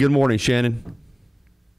Good morning, Shannon.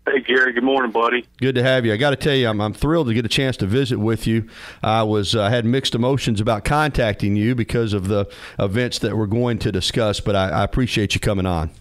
Hey, Gary. Good morning, buddy. Good to have you. I got to tell you, I'm, I'm thrilled to get a chance to visit with you. I was uh, had mixed emotions about contacting you because of the events that we're going to discuss, but I, I appreciate you coming on.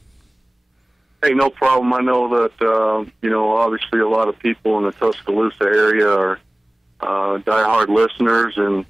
Hey, no problem. I know that uh, you know obviously a lot of people in the Tuscaloosa area are uh, diehard listeners, and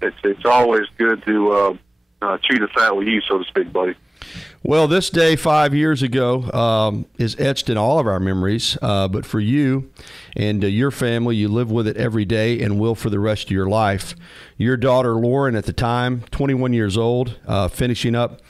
it's it's always good to uh, uh, chew the fat with you, so to speak, buddy. Well, this day five years ago um, is etched in all of our memories, uh, but for you and uh, your family, you live with it every day and will for the rest of your life. Your daughter, Loryn, at the time, 21 years old, uh, finishing up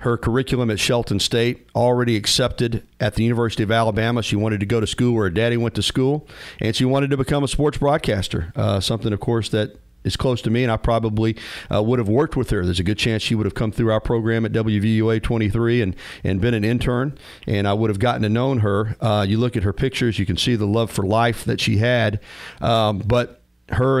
her curriculum at Shelton State, already accepted at the University of Alabama. She wanted to go to school where her daddy went to school, and she wanted to become a sports broadcaster, uh, something, of course, that is close to me, and I probably uh, would have worked with her. There's a good chance she would have come through our program at WVUA 23 and, and been an intern, and I would have gotten to know her. Uh, you look at her pictures, you can see the love for life that she had. Um, but her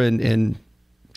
and, and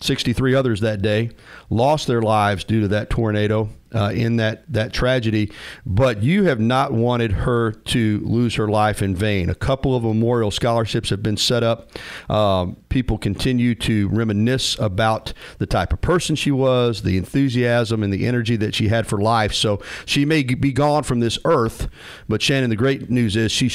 63 others that day lost their lives due to that tornado uh, in that, that tragedy. But you have not wanted her to lose her life in vain. A couple of memorial scholarships have been set up. Um, people continue to reminisce about the type of person she was, the enthusiasm and the energy that she had for life. So she may be gone from this earth, but Shannon, the great news is she's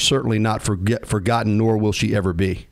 certainly not forget, forgotten, nor will she ever be.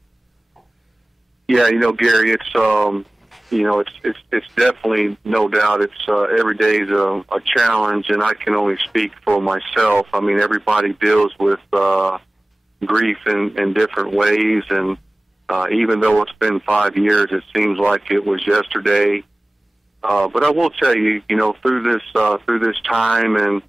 Yeah, you know, Gary, it's um, you know, it's it's it's definitely no doubt. It's uh, every day is a, a challenge, and I can only speak for myself. I mean, everybody deals with uh, grief in, in different ways, and uh, even though it's been five years, it seems like it was yesterday. Uh, but I will tell you, you know, through this uh, through this time, and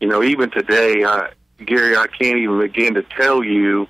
you know, even today, I, Gary, I can't even begin to tell you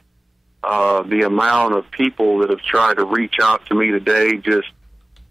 uh, the amount of people that have tried to reach out to me today, just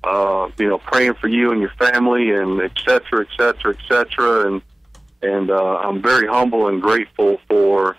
uh, you know, praying for you and your family, and et cetera, et cetera, et cetera. And and uh, I'm very humble and grateful for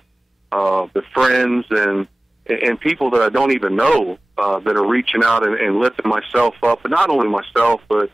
uh, the friends and and people that I don't even know uh, that are reaching out and, and lifting myself up, and not only myself, but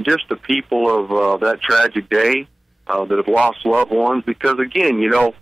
just the people of uh, that tragic day uh, that have lost loved ones. Because again, you know,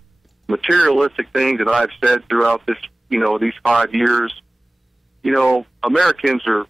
materialistic things that I've said throughout this, you know, these five years, you know, Americans are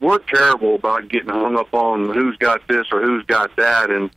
we're terrible about getting hung up on who's got this or who's got that, and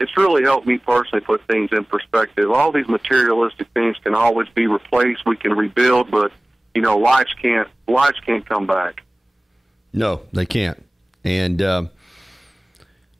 it's really helped me personally put things in perspective. All these materialistic things can always be replaced. We can rebuild, but you know, lives can't lives can't come back. No, they can't. And uh,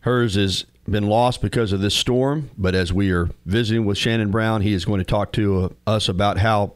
hers has been lost because of this storm. But as we are visiting with Shannon Brown, he is going to talk to uh, us about how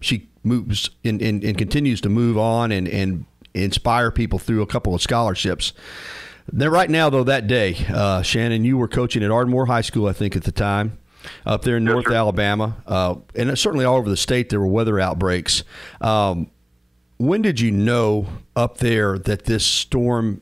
she moves and, and, and continues to move on and, and inspire people through a couple of scholarships. Then right now, though, that day, uh, Shannon, you were coaching at Ardmore High School, I think, at the time, up there in North. Alabama, uh, and certainly all over the state there were weather outbreaks. Um, when did you know up there that this storm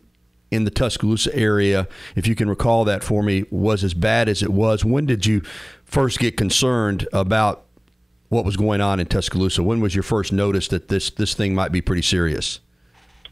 in the Tuscaloosa area, if you can recall that for me, was as bad as it was? When did you first get concerned about what was going on in Tuscaloosa? When was your first notice that this this thing might be pretty serious?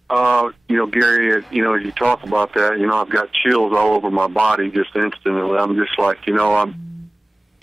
Uh, you know, Gary, you know, as you talk about that, you know, I've got chills all over my body just instantly. I'm just like, you know, I'm,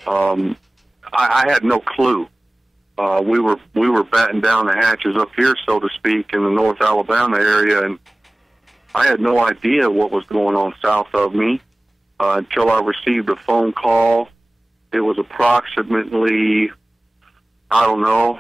um, I, I had no clue. Uh, we were we were batting down the hatches up here, so to speak, in the North Alabama area, and I had no idea what was going on south of me uh, until I received a phone call. It was approximately, I don't know,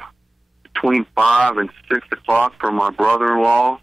between five and six o'clock from my brother-in-law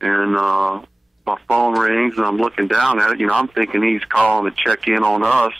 and uh, my phone rings, and I'm looking down at it. You know, I'm thinking he's calling to check in on us,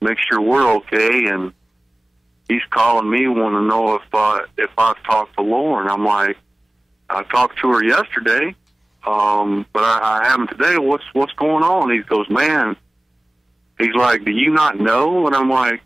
make sure we're okay, and he's calling me, wanting to know if uh, if I've talked to Loryn. I'm like, I talked to her yesterday, um, but I, I haven't today. What's what's going on? He goes, man. He's like, do you not know? And I'm like,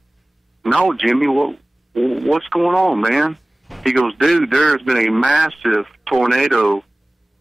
no, Jimmy. What what's going on, man? He goes, dude, there has been a massive tornado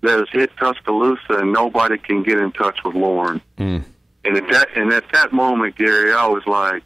that has hit Tuscaloosa, and nobody can get in touch with Loryn. Mm. And at that and at that moment, Gary, I was like,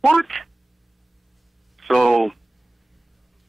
"What?" So,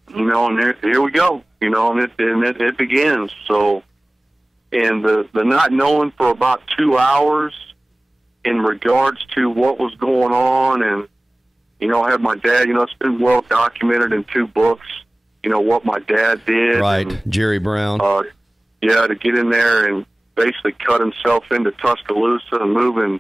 you know, and here, here we go. You know, and it and it, it begins. So, and the the not knowing for about two hours in regards to what was going on, and You know, I have my dad. You know, it's been well documented in two books. You know what my dad did. Right, and, Jerry Brown. uh, yeah, to get in there and basically cut himself into Tuscaloosa and moving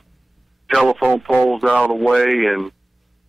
telephone poles out of the way, and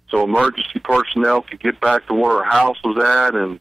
so emergency personnel could get back to where our house was at, and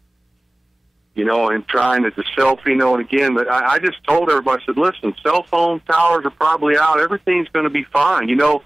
you know, and trying to the selfie, you know, and again, but I, I just told everybody, I said, listen, cell phone towers are probably out. Everything's going to be fine. You know,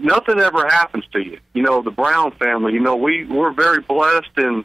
nothing ever happens to you. You know, the Brown family, you know, we we're very blessed, and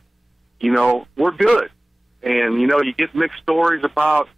you know, we're good. And you know, you get mixed stories about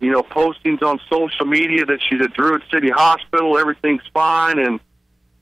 you know postings on social media that she's at Druid City Hospital, everything's fine, and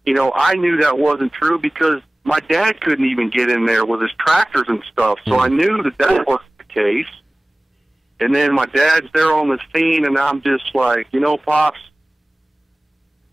you know, I knew that wasn't true because my dad couldn't even get in there with his tractors and stuff. So I knew that that wasn't the case. And then my dad's there on the scene, and I'm just like, you know, pops,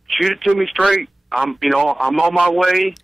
shoot it to me straight. I'm, you know, I'm on my way.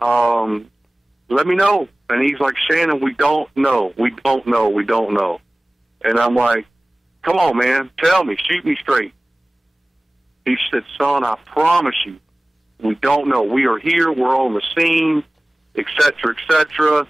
Um, let me know. And he's like, Shannon, we don't know. We don't know. We don't know. And I'm like, come on, man, tell me, shoot me straight. He said, son, I promise you, we don't know. We are here. We're on the scene, et cetera, et cetera.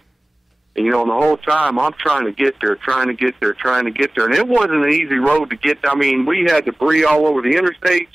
And, you know, and the whole time I'm trying to get there, trying to get there, trying to get there. And it wasn't an easy road to get. I mean, we had debris all over the interstates.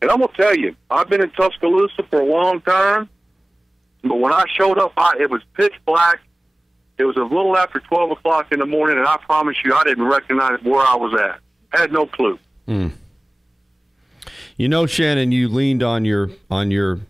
And I'm going to tell you, I've been in Tuscaloosa for a long time. But when I showed up, I, it was pitch black. It was a little after 12 o'clock in the morning, and I promise you, I didn't recognize where I was at. I had no clue. Mm. You know, Shannon, you leaned on your on your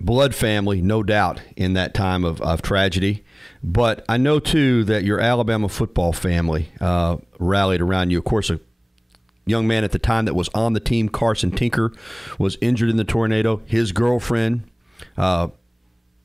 blood family, no doubt, in that time of, of tragedy. But I know too that your Alabama football family uh, rallied around you. Of course, a young man at the time that was on the team, Carson Tinker, was injured in the tornado. His girlfriend uh,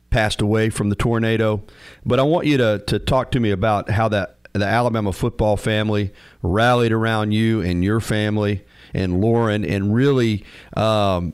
passed away from the tornado. But I want you to to talk to me about how that the Alabama football family rallied around you and your family and Loryn, and really um,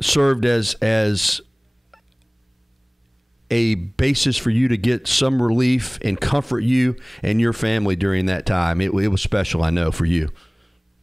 served as as a basis for you to get some relief and comfort you and your family during that time. It, it was special, I know, for you.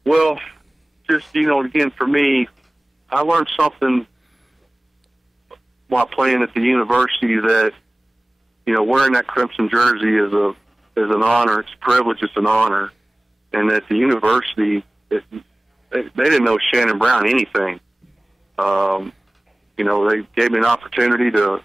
Well, just you know, again for me, I learned something while playing at the university that you know wearing that crimson jersey is a is an honor. It's a privilege. It's an honor. And at the university, it, they, they didn't know Shannon Brown anything. Um, you know, they gave me an opportunity to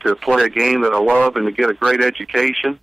to play a game that I love and to get a great education,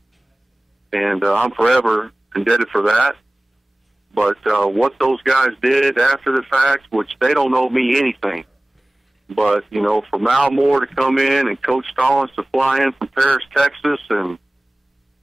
and uh, I'm forever indebted for that. But uh, what those guys did after the fact, which they don't know me anything, but you know, for Mal Moore to come in and Coach Stallings to fly in from Paris, Texas, and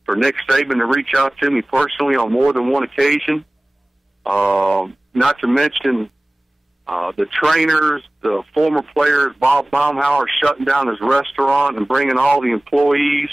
for Nick Saban to reach out to me personally on more than one occasion. Um, not to mention uh, the trainers, the former players, Bob Baumhower shutting down his restaurant and bringing all the employees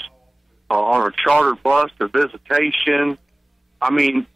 uh, on a chartered bus to visitation. I mean,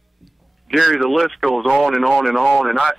Gary, the list goes on and on and on, and I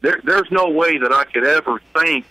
there, there's no way that I could ever thank,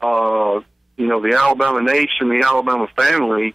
uh, you know, the Alabama nation, the Alabama family,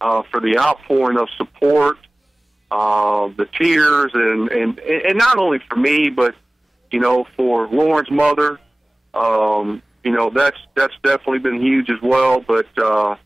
uh, for the outpouring of support, uh, the tears, and, and and not only for me, but you know, for Loryn's mother. Um, you know, that's that's definitely been huge as well. But uh,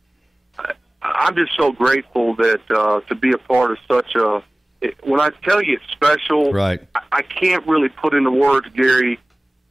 I, I'm just so grateful that uh, to be a part of such a. It, when I tell you it's special, Right. I, I can't really put into words, Gary,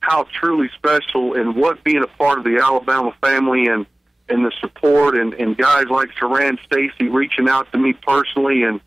how truly special and what being a part of the Alabama family and and the support and, and guys like Siran Stacy reaching out to me personally. And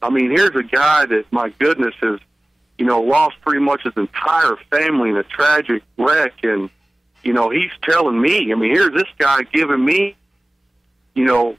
I mean here's a guy that my goodness has you know lost pretty much his entire family in a tragic wreck. And you know he's telling me I mean here's this guy giving me you know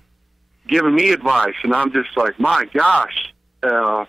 giving me advice. And I'm just like my gosh uh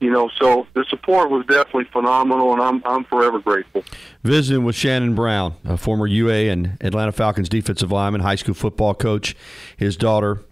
you know, so the support was definitely phenomenal, and I'm I'm forever grateful. Visiting with Shannon Brown, a former UA and Atlanta Falcons defensive lineman, high school football coach. His daughter,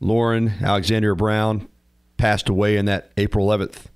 Loryn Alexandria Brown, passed away in that April 11th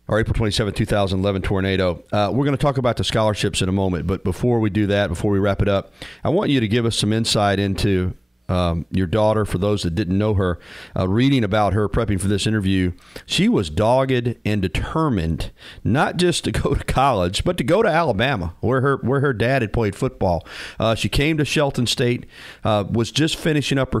or April 27, 2011 tornado. Uh, we're going to talk about the scholarships in a moment, but before we do that, before we wrap it up, I want you to give us some insight into um, your daughter, for those that didn't know her, uh, reading about her, prepping for this interview, she was dogged and determined not just to go to college, but to go to Alabama, where her where her dad had played football. Uh, she came to Shelton State, uh, was just finishing up her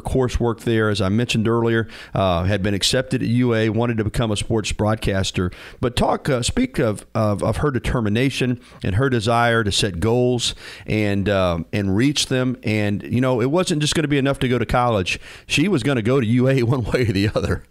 coursework there, as I mentioned earlier, uh, had been accepted at UA, wanted to become a sports broadcaster. But talk, uh, speak of, of, of her determination and her desire to set goals and um, and reach them. And you know, it wasn't just going to be enough to go to college. She was going to go to UA one way or the other.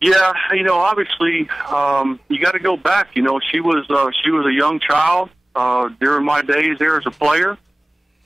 Yeah, you know, obviously, um, you got to go back. You know, she was uh, she was a young child uh, during my days there as a player.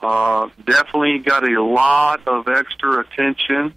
Uh, definitely got a lot of extra attention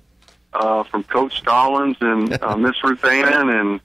uh, from Coach Stallings and uh, Miss Ruth Ann, and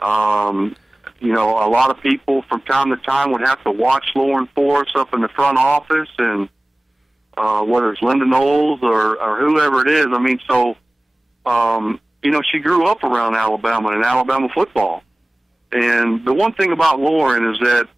um, you know, a lot of people from time to time would have to watch Loryn for us up in the front office, and uh, whether it's Linda Knowles or, or whoever it is. I mean, so um, you know, she grew up around Alabama and Alabama football. And the one thing about Loryn is that,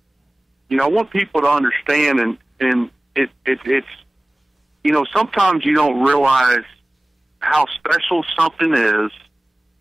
you know, I want people to understand, and and it, it it's, you know, sometimes you don't realize how special something is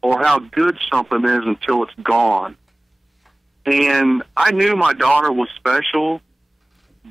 or how good something is until it's gone. And I knew my daughter was special,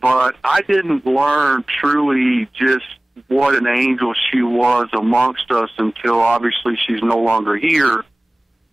but I didn't learn truly just what an angel she was amongst us until obviously she's no longer here.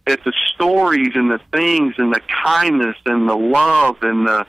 At the stories and the things and the kindness and the love and the,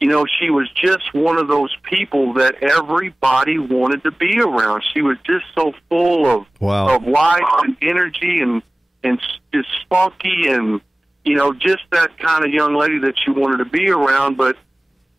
you know, she was just one of those people that everybody wanted to be around. She was just so full of wow. of life and energy and and just spunky and you know just that kind of young lady that you wanted to be around. But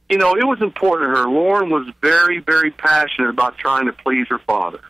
you know, it was important to her. Loryn was very, very passionate about trying to please her father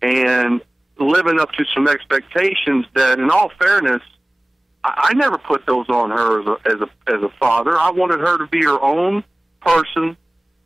and living up to some expectations that, in all fairness, I, I never put those on her as a, as a as a father. I wanted her to be her own person.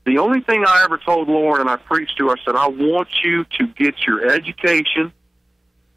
The only thing I ever told Loryn, and I preached to her, I said, I want you to get your education.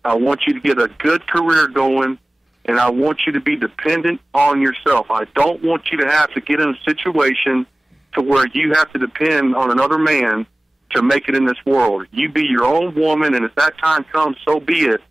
I want you to get a good career going and I want you to be dependent on yourself. I don't want you to have to get in a situation to where you have to depend on another man to make it in this world. You be your own woman, and if that time comes, so be it.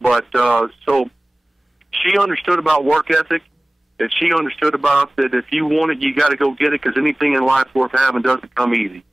But uh, so she understood about work ethic, and she understood about that if you want it, you got to go get it because anything in life worth having doesn't come easy.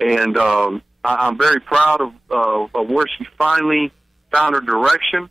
And um, I, I'm very proud of, uh, of where she finally found her direction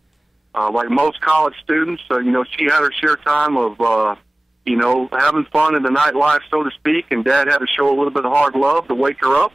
uh, like most college students, uh, you know, she had her share time of, uh, you know, having fun in the nightlife, so to speak, and Dad had to show a little bit of hard love to wake her up.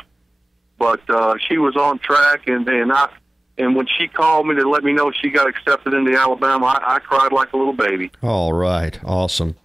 But uh, she was on track, and and I, and when she called me to let me know she got accepted into Alabama, I, I cried like a little baby. All right, awesome.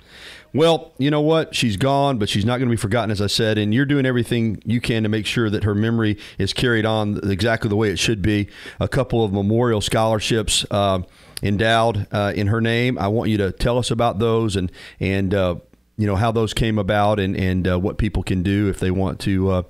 Well, you know what? She's gone, but she's not going to be forgotten, as I said. And you're doing everything you can to make sure that her memory is carried on exactly the way it should be. A couple of memorial scholarships uh, endowed uh, in her name. I want you to tell us about those and and uh, you know how those came about and and uh, what people can do if they want to, uh,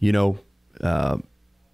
you know uh,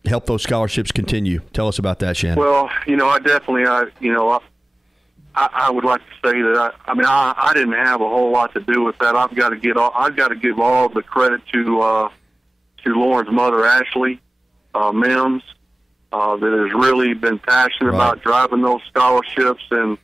help those scholarships continue. Tell us about that, Shannon. Well, you know, I definitely, I, you know, I, I would like to say that I, I mean I, I didn't have a whole lot to do with that. I've got to get all I've got to give all the credit to uh, to Loryn's mother Ashley uh, Mims uh, that has really been passionate Right. about driving those scholarships. And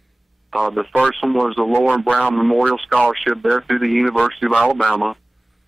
uh, the first one was the Loryn Brown Memorial Scholarship there through the University of Alabama,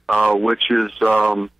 uh, which is um,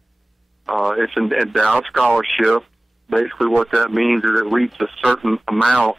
uh, it's an endowed scholarship. Basically, what that means is it reaches a certain amount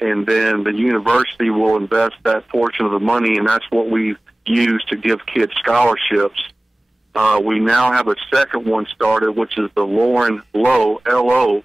and then the university will invest that portion of the money, and that's what we use to give kids scholarships. Uh, we now have a second one started, which is the Loryn Lo L.O.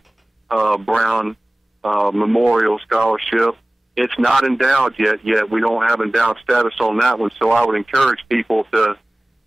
Uh, Brown uh, Memorial Scholarship. It's not endowed yet. Yet we don't have endowed status on that one, so I would encourage people to,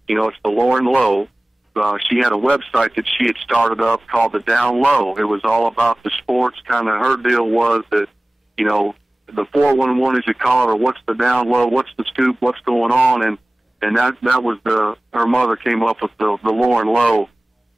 you know, it's the Loryn Lo. Uh, she had a website that she had started up called the Down Low. It was all about the sports. Kind of her deal was that you know, the 411 as you call or what's the down low, what's the scoop, what's going on, and and that that was the her mother came up with the the Loryn Lo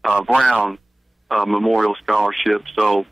uh, Brown uh, Memorial Scholarship. So,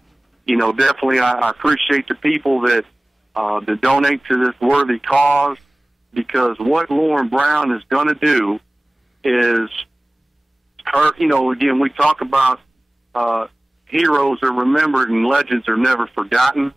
you know, definitely I, I appreciate the people that uh, that donate to this worthy cause because what Loryn Brown is going to do is her. You know, again, we talk about uh, heroes are remembered and legends are never forgotten.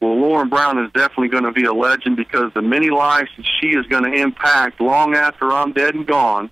Well, Loryn Brown is definitely going to be a legend because the many lives that she is going to impact long after I'm dead and gone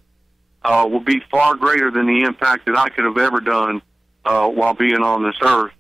uh, will be far greater than the impact that I could have ever done uh, while being on this earth.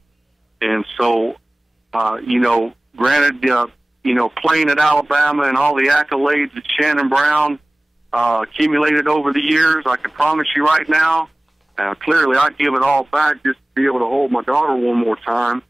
And so, uh, you know, granted, uh, you know, playing at Alabama and all the accolades that Shannon Brown uh, accumulated over the years, I can promise you right now, uh, clearly I'd give it all back just to be able to hold my daughter one more time.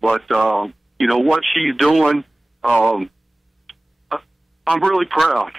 But, uh, you know, what she's doing, um, I'm really proud.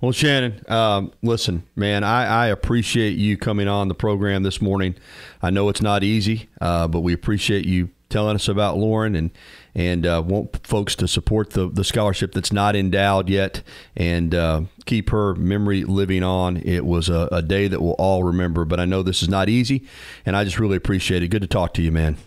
Well, Shannon, um, listen, man, I, I, appreciate you coming on the program this morning. I know it's not easy, uh, but we appreciate you telling us about Loryn and and uh, want folks to support the, the scholarship that's not endowed yet and uh, keep her memory living on. It was a, a day that we'll all remember, but I know this is not easy, and I just really appreciate it. Good to talk to you, man.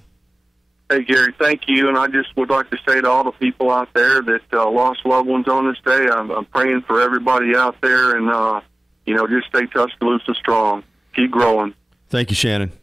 Hey, Gary, thank you. And I just would like to say to all the people out there that uh, lost loved ones on this day, I'm, I'm praying for everybody out there. And, uh, you know, just stay Tuscaloosa strong. Keep growing. Thank you, Shannon.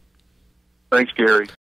Thanks, Gary.